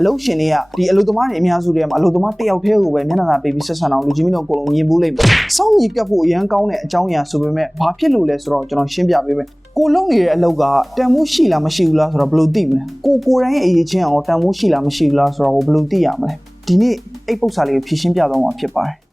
အလုပ်ရှင်တွေကဒီအလုပ်သမားတွေအများစုတွေမှာအလုပ်သမားတစ်ယောက်တည်းကိုပဲမျက်နှာသာပေးပြီးဆက်ဆံအောင်လူကြီးမင်းတို့အကုန်လုံးမြင်ဘူးလိမ့်မယ်စောင့်ကြီးကပ်ဖို့အရန်ကောင်းတဲ့အကြောင်းအရာဆိုပေမဲ့ဘာဖြစ်လို့လဲဆိုတော့ကျွန်တော်ရှင်းပြပေးမယ်ကိုလုံးနေတဲ့အလုပ်ကတန်မိုးရှိလားမရှိဘူးလားဆိုတော့ဘယ်လိုသိမလဲကိုကိုယ်တိုင်ရဲ့အရေးချင်းအောင်တန်မိုးရှိလားမရှိဘူးလားဆိုတော့ဘယ်လိုသိရမလဲဒီနေ့အိတ်ပု္ပ္ပစာလေးကိုဖြည့်ရှင်းပြသွားမှာဖြစ်ပါတယ်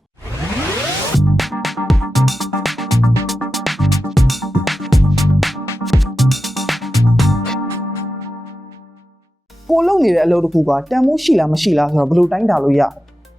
ကိုလုံနေတဲ့အလုပ်တစ်ခုကတန်မိုးရှိလားမရှိလားဆိုတော့ဘယ်လိုတိုင်းတာလို့ရ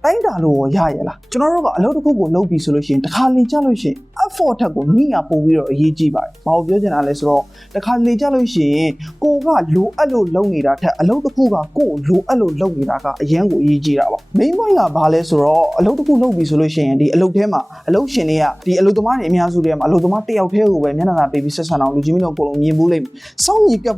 တိုင်းတာလို့ရရလားကျွန်တော်တို့ကအလုပ်တစ်ခုကိုလုပ်ပြီဆိုလို့ရှိရင်တစ်ခါလေကြလို့ရှိရင် effort ထက်ကိုနိယာပို့ပြီးတော့အရေးကြီးပါတယ်။ဘာလို့ပြောချင်တာလဲဆိုတော့တစ်ခါလေကြလို့ရှိရင်ကိုကလိုအပ်လို့လုပ်နေတာထက်အလုပ်တစ်ခုကကိုလိုအပ်လို့လုပ်နေတာကအရန်ကိုအရေးကြီးတာပါ။ main point ကဘာလဲဆိုတော့အလုပ်တစ်ခုလုပ်ပြီဆိုလို့ရှိရင်ဒီအလုပ်ထဲမှာအလုပ်ရှင်တွေကဒီအလုပ်သမားတွေအများစုတွေမှာအလုပ်သမားတစ်ယောက်တည်းကိုပဲမျက်နှာသာပေးပြီးဆက်ဆံအောင်လူကြီးမင်းတို့အကုန်လုံးမြင်ဘူးလိမ့်မယ်။စောင့်ကြီးကပ်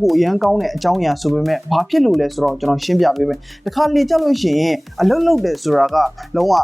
ဖို့အရန်ကောင်းတဲ့အကြောင်းအရာဆိုပေမဲ့ဘာဖြစ်လို့လဲဆိုတော့ကျွန်တော်ရှင်းပြပေးမယ်။တစ်ခါလေကြလို့ရှိရင်အလုပ်လုပ်တယ်ဆိုတာကလုံးဝ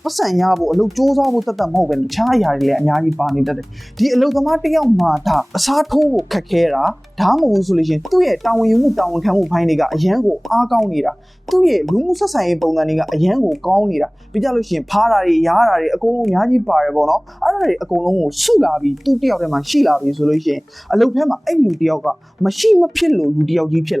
ပတ်စံရဖို့အလုပ်စူးစမ်းဖို့တတ်တတ်မဟုတ်ပဲတခြားအရာတွေလည်းအများကြီးပါနေတတ်တယ်ဒီအလုပ်သမားတစ်ယောက်မှဒါအစားထိုးဖို့ခက်ခဲတာဒါမှမဟုတ်ဆိုလို့ရှိရင်သူ့ရဲ့တာဝန်ယူမှုတာဝန်ခံမှုဘိုင်းတွေကအရန်ကိုအားကောင်းနေတာသူ့ရဲ့လူမှုဆက်ဆံရေးပုံစံတွေကအရန်ကိုကောင်းနေတာပြီးကြလို့ရှိရင်ဖားတာတွေရားတာတွေအကုန်လုံးအများကြီးပါတယ်ပေါ့နော်အဲ့ဒါတွေအကုန်လုံးကိုစုလာပြီးသူ့တစ်ယောက်တည်းမှာရှိလာပြီးဆိုလို့ရှိရင်အလုပ်ထဲမှာအဲ့လူတစ်ယောက်ကမရှိမဖြစ်လို့လူတစ်ယောက်ကြီးဖြစ်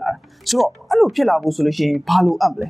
လာတာဆိုတော့အဲ့လိုဖြစ်လာဖို့ဆိုလို့ရှိရင်ဘာလို့အပ်မလဲ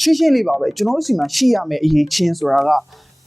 ရှင်းရှင်းလေးပါပဲကျွန်တော်တို့စီမှာရှိရမယ့်အရေးချင်းဆိုတာက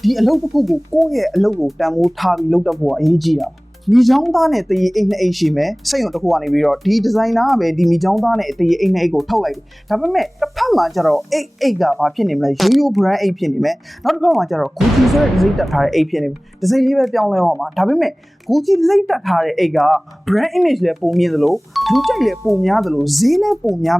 ဒီအလုပ်တစ်ခုကိုကိုယ့်ရဲ့အလုပ်ကိုတန်ဖိုးထားပြီးလုပ်တတ်ဖို့ကအရေးကြီးတာပါမိချောင်းသားနဲ့တရေအိတ်နှစ်အိတ်ရှိမယ်စိတ်ရုံတစ်ခုကနေပြီးတော့ဒီဒီဇိုင်နာကပဲဒီမိချောင်းသားနဲ့တရေအိတ်နှစ်အိတ်ကိုထုတ်လိုက်ပြီဒါပေမဲ့တစ်ဖက်မှာကျတော့အိတ်အိတ်ကဘာဖြစ်နေမလဲရိုးရိုး brand အိတ်ဖြစ်နေမယ်နောက်တစ်ဖက်မှာကျတော့ Gucci ဆိုတဲ့ဒီဇိုင်တက်ထားတဲ့အိတ်ဖြစ်နေပြီဒီဇိုင်လေးပဲပြောင်းလဲအောင်ပါဒါပေမဲ့ Gucci ဒီဇိုင်တက်ထားတဲ့အိတ်က brand image လည်းပုံမြင့်သလိုလူကြိုက်လည်းပုံများသလိုဈေးလည်းပုံများ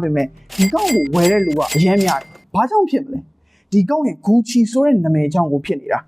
ပေမဲ့ဒီကောက်ကိုဝယ်တဲ့လူကအများများတယ် ဘာကြောင့်ဖြစ်မလဲဒီကောင်းရဲ့ Gucci ဆိုတဲ့နာမည်ကြောင့်ကိုဖြစ်နေတာ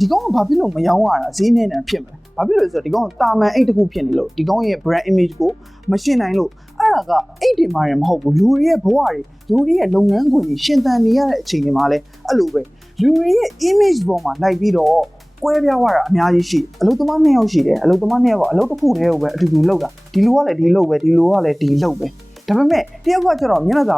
ဒီကောင်းကဘာဖြစ်လို့မယောင်းရတာဈေးနဲ့နဲ့ဖြစ်မလဲဘာဖြစ်လို့လဲဆိုတော့ဒီကောင်းကတာမန်အိတ်တစ်ခုဖြစ်နေလို့ဒီကောင်းရဲ့ brand image ကိုမရှင်းနိုင်လို့အဲ့ဒါကအိတ်တင်မာရင်မဟုတ်ဘူးလူတွေရဲ့ဘဝတွေလူတွေရဲ့လုပ်ငန်းခွင်တွေရှင်သန်နေရတဲ့အချိန်တွေမှာလည်းအဲ့လိုပဲလူတွေရဲ့ image ပေါ်မှာလိုက်ပြီးတော့ကွဲပြားသွားတာအများကြီးရှိတယ်အလုပ်သမားနှစ်ယောက်ရှိတယ်အလုပ်သမားနှစ်ယောက်ကအလုပ်တစ်ခုတည်းကိုပဲအတူတူလုပ်တာဒီလူကလည်းဒီလုပ်ပဲဒီလူကလည်းဒီလုပ်ပဲ ဒါပေမဲ့တယောက်ကကျတော့မျက်နှာသာ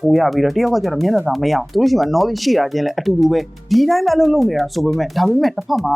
ပိုရပြီးတော့တယောက်ကကျတော့မျက်နှာသာမရအောင်သူတို့ရှိမှ knowledge ရှိတာချင်းလည်းအတူတူပဲဒီတိုင်းပဲအလုပ်လုပ်နေတာဆိုပေမဲ့ဒါပေမဲ့တစ်ဖက်မှာ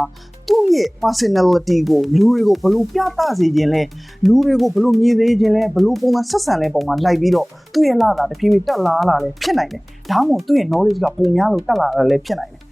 သူ့ရဲ့ personality ကိုလူတွေကိုဘလို့ပြသစေခြင်းလဲလူတွေကိုဘလို့မြင်သေးခြင်းလဲဘလို့ပုံမှန်ဆက်ဆံလဲပုံမှန်လိုက်ပြီးတော့သူ့ရဲ့လာတာတဖြည်းဖြည်းတက်လာလာလဲဖြစ်နိုင်တယ်ဒါမှမဟုတ်သူ့ရဲ့ knowledge ကပုံများလို့တက်လာတာလဲဖြစ်နိုင်တယ်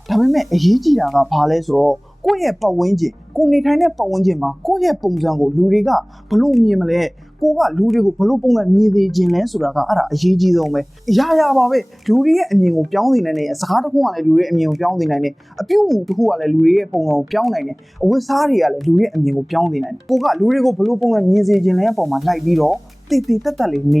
ဒါပေမဲ့အရေးကြီးတာကဘာလဲဆိုတော့ကိုယ့်ရဲ့ပတ်ဝန်းကျင်ကိုနေထိုင်တဲ့ပတ်ဝန်းကျင်မှာကိုယ့်ရဲ့ပုံစံကိုလူတွေကဘလို့မြင်မလဲ ကိုကလူတွေကိုဘလို့ပုံစံမြင်သေးခြင်းလဲဆိုတာကအဲ့ဒါအရေးကြီးဆုံးပဲအရာရာပါပဲလူတွေရဲ့အမြင်ကိုပြောင်းနေနိုင်တယ်စကားတစ်ခုကလည်းလူတွေရဲ့အမြင်ကိုပြောင်းနေနိုင်တယ်အပြုတ်မှုတစ်ခုကလည်းလူတွေရဲ့ပုံစံကိုပြောင်းနိုင်တယ်အဝတ်စားတွေကလည်းလူတွေရဲ့အမြင်ကိုပြောင်းနေနိုင်တယ်ကိုကလူတွေကိုဘလို့ပုံစံမြင်စေခြင်းလဲပုံမှာလိုက်ပြီးတော့တည်တည်တက်တက်လေးနေ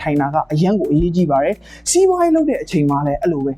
ထိုင်တာကအရန်ကိုအရေးကြီးပါတယ်စီးပွားရေးလုပ်တဲ့အချိန်မှာလည်းအဲ့လိုပဲ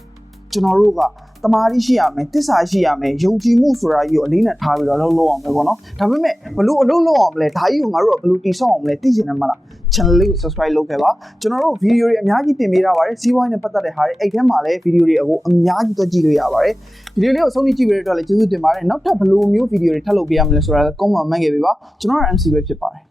ကျွန်တော်တို့ကတမာတိရှိရမယ်တစ္ဆာရှိရမယ်ယုံကြည်မှုဆိုတာကြီးကိုအလေးနဲ့ထားပြီးတော့လုပ်လို့အောင်ပဲပေါ့နော်ဒါပေမဲ့ဘလို့အလုပ်လုပ်အောင်မလဲဒါကြီးကိုငါတို့ကဘလို့တိဆောက်အောင်မလဲသိချင်တယ်မလား channel လေးကို subscribe လုပ်ခဲ့ပါကျွန်တော်တို့ဗီဒီယိုတွေအများကြီးတင်ပေးထားပါတယ်စီးပွားရေးနဲ့ပတ်သက်တဲ့ဟာတွေအဲ့ထဲမှာလည်းဗီဒီယိုတွေအကုန်အများကြီးတွက်ကြည့်လို့ရပါတယ်ဗီဒီယိုလေးကိုဆုံးဖြတ်ကြည့်ပေးတဲ့အတွက်လည်းကျေးဇူးတင်ပါတယ်နောက်ထပ်ဘလို့မျိုးဗီဒီယိုတွေထပ်လုပ်ပေးရမလဲဆိုတာလည်း comment မှတ်ခဲ့ပေးပါကျွန်တော်က MC ပဲဖြစ်ပါတယ်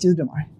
ကျေးဇူးတင်ပါတယ်